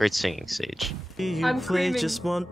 Great singing, Sage. You I'm play screaming. just one.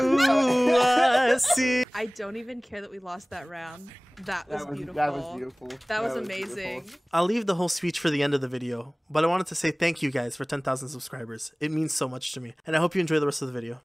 Ooh, I see. I don't even care that we lost that round. That was, That was beautiful. that was beautiful. That was beautiful. amazing. I'll leave the whole speech for the end of the video, but I wanted to say thank you guys for 10,000 subscribers. It means so much to me, and I hope you enjoy the rest of the video.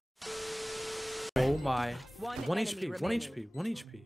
Oh my. One, One enemy HP, one. HP, one HP.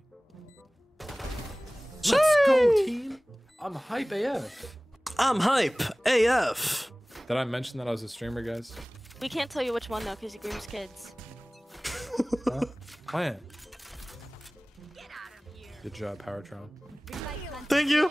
Let's go, team. I'm hype AF. I'm hype AF. Did I mention that I was a streamer, guys? We can't tell you which one though, because he grooms kids. Huh? Plan. Good job, Powertron. Thank you.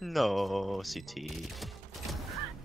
No, CT.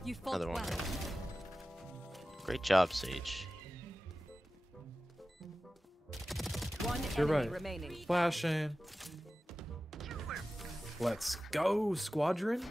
You fought Another one. well. Great job, Sage. One You're right. remaining. Flashing. Let's go, squadron.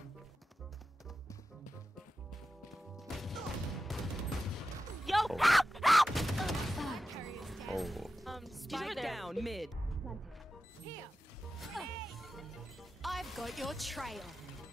Your trail.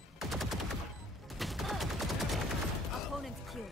Opponent's killed.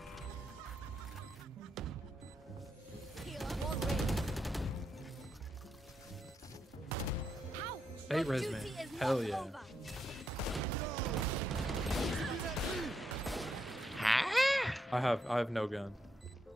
Healer won't Hey, Your resume. Hell yeah. I have I have no gun.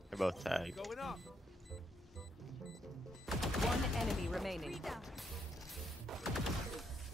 They're both tagged.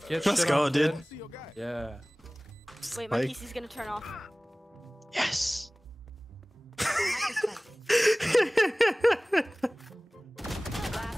Get Let's go, on, dude. kid. Yeah. Wait, my Spike. PC's gonna turn off. Yes!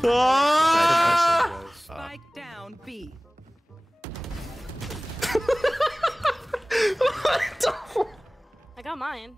Ah! Guys. Spike down B. I got mine.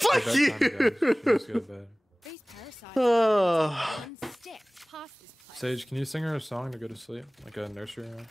Fuck Go you. bedtime, guys. Just to bed. These parasites one step past this place. Sage, can you sing her a song to go to sleep? Like a nursery rhyme?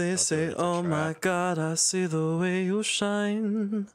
They do say, it, it's Oh my god, I see the way you shine.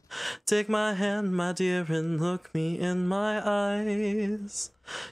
Take my hand, my dear, and look me in my eyes.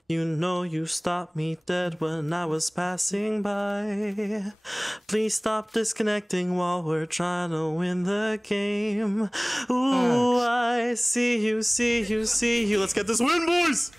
You know you stopped me dead when I was passing by. Please stop disconnecting while we're trying to win the game. Ooh, I see you, see you, see you. Let's get this win, boys!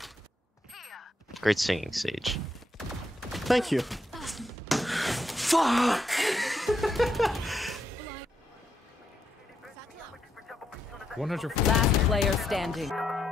Great singing, Sage. Thank you. Fuck! One hundred. Last player standing. Last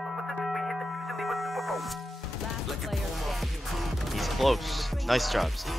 player standing. He's close. Nice job, Sage.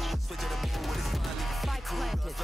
Spike planted.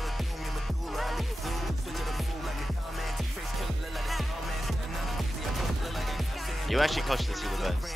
You actually clutched this to the best.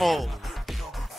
Oh.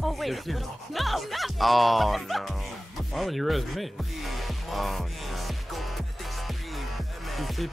Oh wait. Yeah, yeah. No, no! Oh no. Why would you res me? Oh You TP.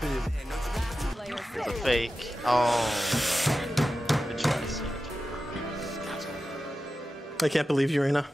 Player no. standing. The fake. Oh. Good try, Sage. I can't believe you, Rena.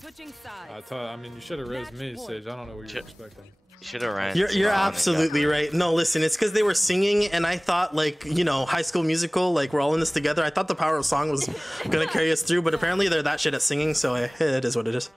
Switching I thought. I mean, you should have res me, Sage. I don't know what you're Shit. expecting. You should have ran. You're you're Spawn and got- absolutely right. No, listen, it's because they were singing, and I thought like you know High School Musical, like we're all in this together. I thought the power of song was gonna carry us through, but apparently they're that shit at singing, so eh, it is what it is.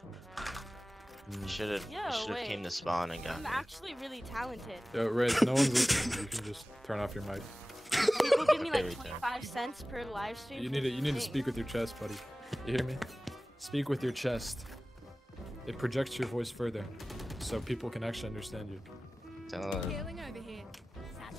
You should have. Yo, should have came to spawn and got. I'm actually really talented. Yo, Res, no one's listening. You can just turn off your mic. People give me like 25 cents per live stream. You need to. You need to speak with your chest, buddy. You hear me? Speak with your chest. It projects your voice further, so people can actually understand you. Uh, Healing over here.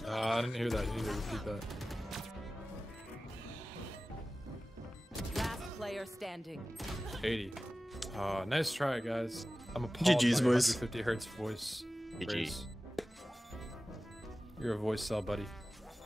Satchel Uh, I didn't hear that. You need to repeat that. Last player standing. 80. Uh, nice try, guys. I'm appalled GG's, by your boys. 150 hertz voice. GG. raise. You're a voice cell, buddy.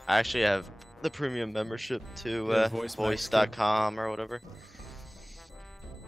I actually have the premium membership to Yeah, uh, Voice voice, voice.com or whatever.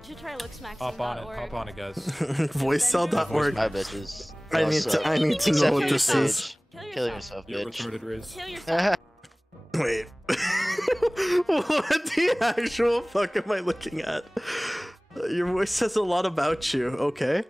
You should try looksmaxing.org. Hop on it. Hop on it, guys. Voicecell.org. My bitches. I need to I need to know what this is. Kill Kill yourself. yourself, You're bitch. retarded, Riz. Kill yourself. Wait. what the actual fuck am I looking at? Your voice says a lot about you. Okay.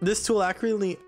This tool accurately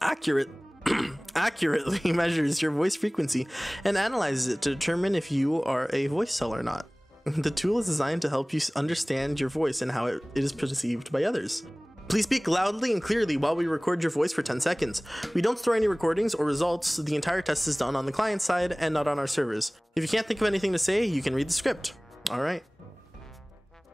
accurate accurately measures your voice frequency and analyzes it to determine if you are a voice cell or not. The tool is designed to help you understand your voice and how it, is perceived by others. Please speak loudly and clearly while we record your voice for 10 seconds. We don't store any recordings or results. The entire test is done on the client side and not on our servers. If you can't think of anything to say, you can read the script. All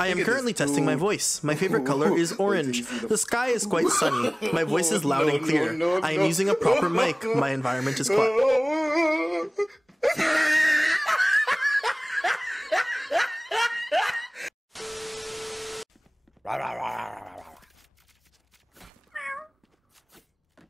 I am currently testing my voice. My favorite color is orange. The sky is quite sunny. My voice is loud and clear. no, no, I am using a proper mic. My environment is quiet.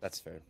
That's fair.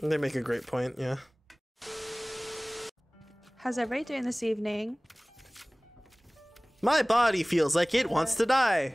They make a great point, yeah. How's everybody doing this evening? My body feels like it wants to die.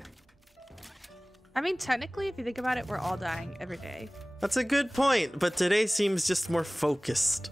I mean, technically, if you think about it, we're all dying every day. That's a good point, but today seems just more focused.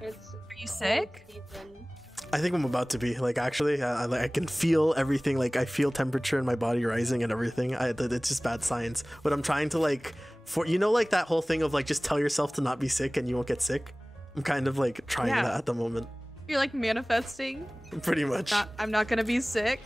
It's Are you sick? season. I think I'm about to be like actually. Uh, I, I, I can feel everything. Like I feel temperature in my body rising and everything. I, it's just bad science. But I'm trying to like for you know like that whole thing of like just tell yourself to not be sick and you won't get sick. I'm kind of like trying Yeah. that at the moment. You're like manifesting. Pretty much. Not, I'm not gonna be sick.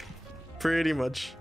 Pretty much.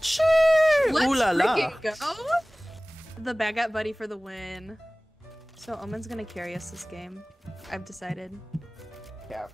Sure. Let's Ooh la la. freaking go. The baguette buddy for the win. So Omen's gonna carry us this game. I've decided. Yeah.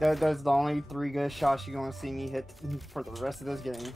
That, those the only three good shots you're gonna see me hit for the rest of this game.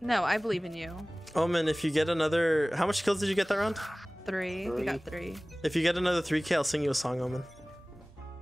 No, I believe in you. Oh, Omen, if you get another, how much kills did you get that round? Three. We got three. If you get another 3k, I'll sing you a song, Omen.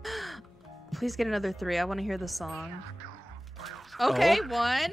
Please get another three. I want to hear the song. Okay, oh. one.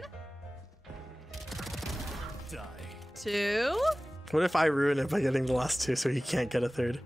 Two. What if I ruin it by getting the last two so he can't get a third?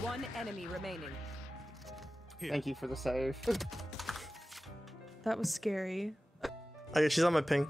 One enemy remaining. Thank you for the save. That was scary. Okay, she's on my ping.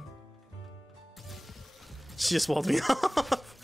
She just walled me off.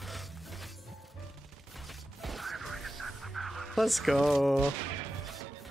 Let's go.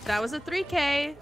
That was a 3K.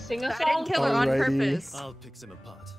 Sing a I didn't song. kill her on purpose. I'll pick them apart.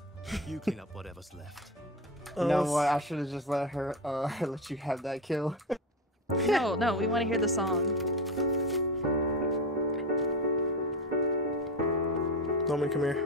You clean up whatever's left. You know Oh, what? I should have just let her uh let you have that kill. No, no, we want to hear the song. Omen, come here.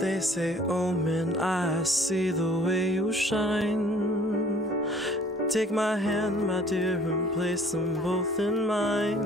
They say, oh, Omen, I see the way you shine. Take my hand, my dear, and place them both in mine.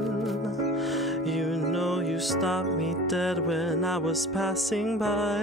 You know you stopped me dead when I was passing by.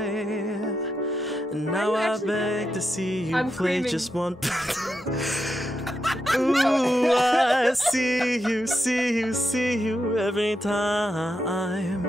And now I actually beg to see you I'm play screaming. just one. Ooh, I see you, see you, see you every time.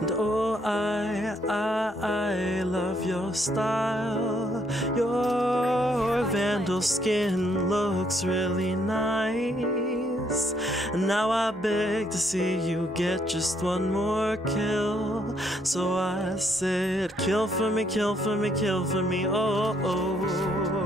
And oh, I, I, I love your style. Your vandal skin looks really nice. And now I beg to see you get just one more kill. So I said, kill for me, kill for me, kill for me, oh, oh.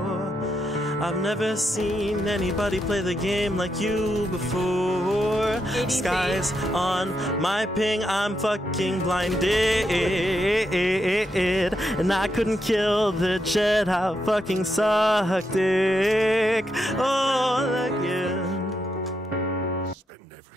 I've never seen anybody play the game like you before. Skies on my ping, I'm fucking blinded. And I couldn't kill the jet, I fucking suck dick. Oh, again.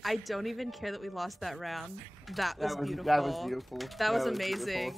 I don't even care that we lost that round. That was, That was beautiful. that was beautiful. That was beautiful. amazing.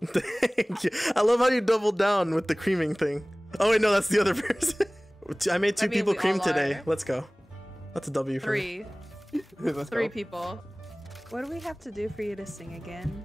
Thank you. I love how you doubled down with the creaming thing. Oh wait, no, that's the other person. I made two I mean, people cream today. are. Let's go. That's a W for me. Three. Let's Three go. people. What do we have to do for you to sing again?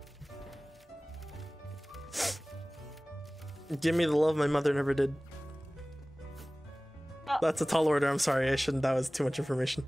Give me the love my mother never did. Oh. That's a tall order. I'm sorry. I shouldn't. That was too much information.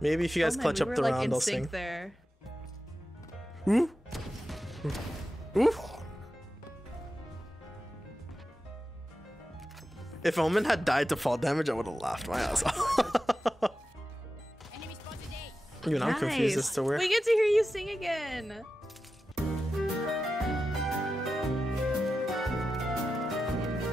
Maybe if you guys Oh man, clutch we up were the like round, in I'll sync sing. there. Ooh. Ooh. If Omen had died to fall damage, I would have laughed my ass off. Enemy spotted A. Even I'm confused as to where. We get to hear you sing again.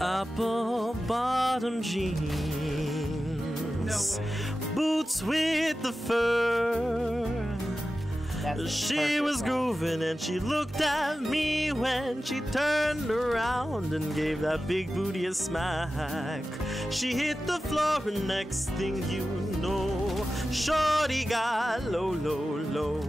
Apple bottom jeans. Boots with the fur. That's She was song. grooving and she looked at me when she turned around and gave that big booty a smack. She hit the floor and next thing you know, Shorty got low, low, low.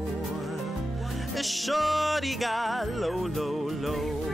Shorty got low, low, low.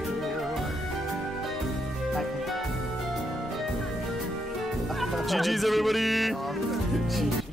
GG's everybody. GG.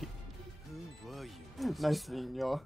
Who were you? Nice meeting y'all.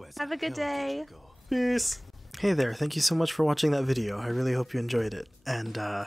Where's Have a good the hell did day. Peace. Hey there, thank you so much for watching that video. I really hope you enjoyed it. And uh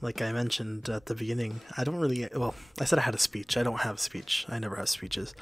like I mentioned at the beginning, I don't really well, I said I had a speech. I don't have a speech. I never have speeches.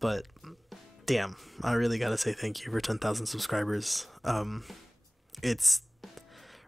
But damn, I really got to say thank you for 10,000 subscribers. Um it's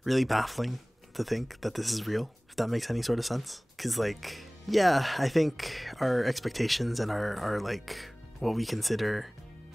really baffling to think that this is real, if that makes any sort of sense. Cuz like yeah, I think our expectations and our our like what we consider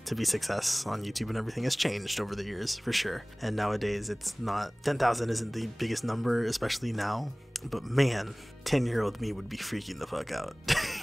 to be success on YouTube and everything has changed over the years for sure. And nowadays it's not 10,000 isn't the biggest number, especially now. But man, 10 year old me would be freaking the fuck out.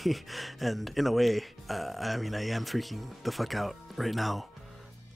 and in a way, uh, I mean, I am freaking the fuck out right now.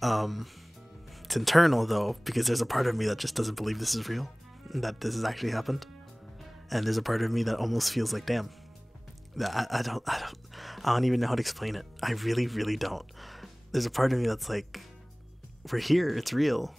Um, it's internal though, because there's a part of me that just doesn't believe this is real, that this has actually happened. And there's a part of me that almost feels like, damn, that I, I don't, I don't, I don't even know how to explain it. I really, really don't there's a part of me that's like, we're here, it's real.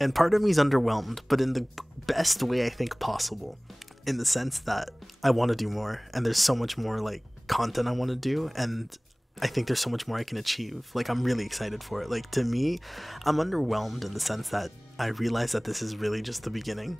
And part of me is underwhelmed, but in the best way I think possible. In the sense that I want to do more, and there's so much more like content I want to do, and I think there's so much more I can achieve. Like, I'm really excited for it. Like, to me, I'm underwhelmed in the sense that I realize that this is really just the beginning.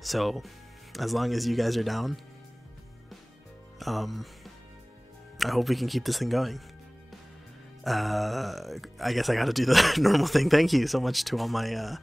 So, as long as you guys are down, um, I hope we can keep this thing going uh, I guess I got to do the normal thing. Thank you so much to all my uh,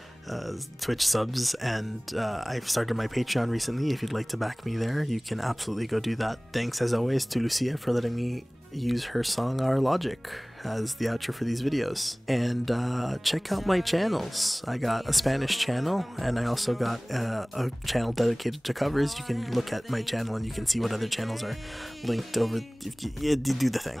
uh, Twitch subs, and uh, I've started my Patreon recently. If you'd like to back me there, you can absolutely go do that. Thanks as always to Lucia for letting me use her song Our Logic as the outro for these videos. And uh, check out my channels. I got a Spanish channel, and I also got uh, a channel dedicated to covers. You can look at my channel and you can see what other channels are linked over. If you, do the thing.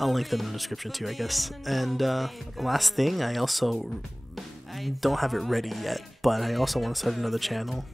I'll link them in the description too, I guess. And uh, last thing, I also don't have it ready yet, but I also want to start another channel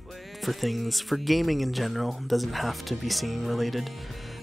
for things for gaming in general. Doesn't have to be singing related.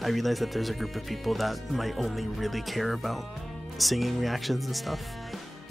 I realize that there's a group of people that might only really care about singing reactions and stuff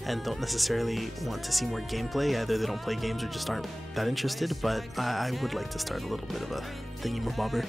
and don't necessarily want to see more gameplay. Either they don't play games or just aren't that interested, but I, I would like to start a little bit of a thingy bobber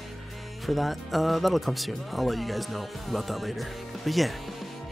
for that. Uh, that'll come soon. I'll let you guys know about that later. But yeah,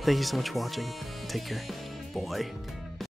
thank you so much for watching. Take care. Boy.